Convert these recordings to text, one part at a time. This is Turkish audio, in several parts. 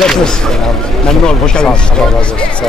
geldiniz. Memnun oldum, hoş geldiniz. Sağ olun, sağ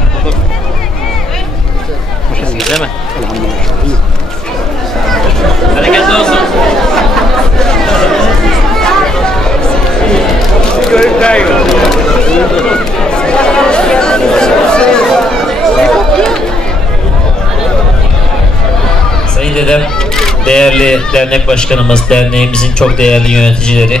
değerli dernek başkanımız, derneğimizin çok değerli yöneticileri,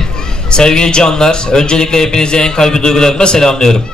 sevgili canlar, öncelikle hepinizi en kalbi duygularımla selamlıyorum.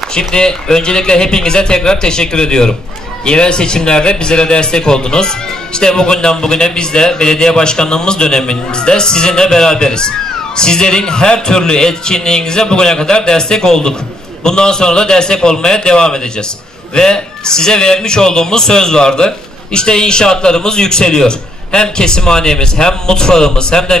Şimdi öncelikle hepinize tekrar teşekkür ediyorum. Yerel seçimlerde bizlere destek oldunuz. İşte bugünden bugüne biz de belediye başkanlığımız dönemimizde sizinle beraberiz. Sizlerin her türlü etkinliğinize bugüne kadar destek olduk. Bundan sonra da destek olmaya devam edeceğiz. Ve size vermiş olduğumuz söz vardı. İşte inşaatlarımız yükseliyor. Hem kesimhanemiz hem mutfağımız hem de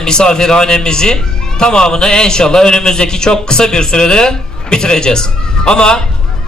misafirhanemizi tamamını inşallah önümüzdeki çok kısa bir sürede bitireceğiz. Ama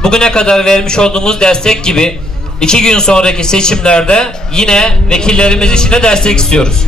bugüne kadar vermiş olduğumuz destek gibi iki gün sonraki seçimlerde yine vekillerimiz için de destek istiyoruz.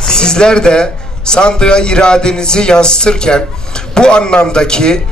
Sizler de sandığa iradenizi yansıtırken bu anlamdaki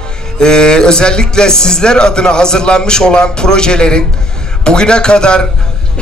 e, özellikle sizler adına hazırlanmış olan projelerin bugüne kadar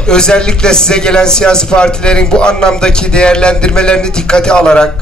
özellikle size gelen siyasi partilerin bu anlamdaki değerlendirmelerini dikkate alarak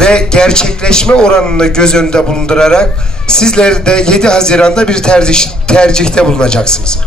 ve gerçekleşme oranını göz önünde bulundurarak sizler de 7 Haziran'da bir tercih, tercihte bulunacaksınız.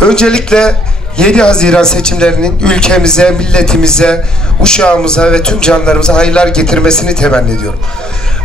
Öncelikle 7 Haziran seçimlerinin ülkemize, milletimize, uşağımıza ve tüm canlarımıza hayırlar getirmesini temenni ediyorum.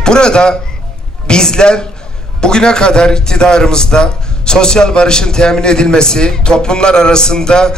Burada bizler bugüne kadar iktidarımızda sosyal barışın temin edilmesi, toplumlar arasında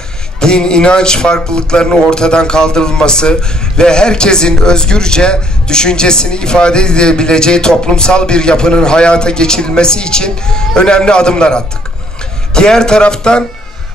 din, inanç farklılıklarının ortadan kaldırılması ve herkesin özgürce düşüncesini ifade edebileceği toplumsal bir yapının hayata geçirilmesi için önemli adımlar attık. Diğer taraftan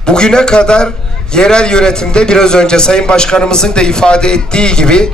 bugüne kadar yerel yönetimde biraz önce Sayın Başkanımızın da ifade ettiği gibi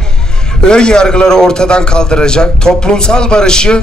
ön yargıları ortadan kaldıracak, toplumsal barışı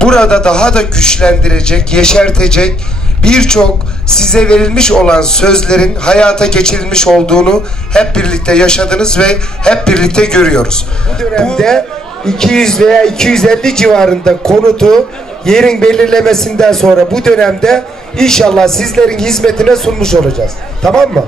burada daha da güçlendirecek, yeşertecek birçok size verilmiş olan sözlerin hayata geçirilmiş olduğunu hep birlikte yaşadınız ve hep birlikte görüyoruz. Bu dönemde 200 veya 250 civarında konutu yerin belirlemesinden sonra bu dönemde inşallah sizlerin hizmetine sunmuş olacağız. Tamam mı?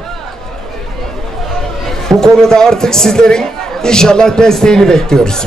Bu konuda artık sizlerin inşallah desteğini bekliyoruz.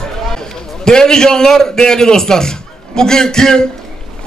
Değerli canlar, değerli dostlar. Bugünkü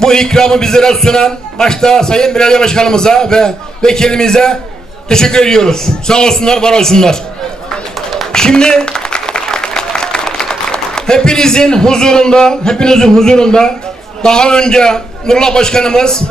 bu ikramı bizlere sunan başta Sayın Belediye Başkanımıza ve vekilimize teşekkür ediyoruz. Sağ olsunlar, var olsunlar. Şimdi hepinizin huzurunda, hepinizin huzurunda daha önce Nurullah Başkanımız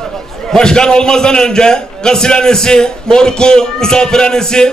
başkan olmazdan önce gasilhanesi, morku, misafirhanesi,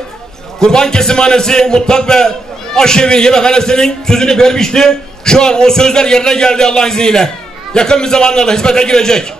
kurban kesimhanesi, mutfak ve aşevi yemekhanesinin sözünü vermişti. Şu an o sözler yerine geldi Allah izniyle. Yakın bir zamanlarda hizmete girecek.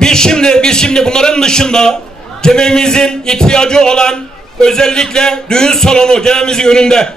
Biz şimdi biz şimdi bunların dışında cemevimizin ihtiyacı olan özellikle düğün salonu cemevimizin önünde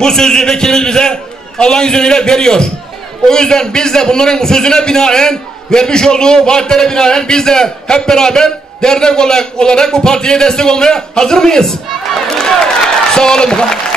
bu sözü vekilimiz bize Allah'ın izniyle veriyor. O yüzden biz de bunların sözüne binaen vermiş olduğu vaatlere binaen biz de hep beraber dernek olarak, olarak bu partiye destek olmaya hazır mıyız? Sağ olun.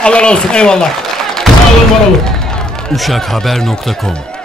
Allah razı olsun. Eyvallah. Sağ olun, var olun. uşakhaber.com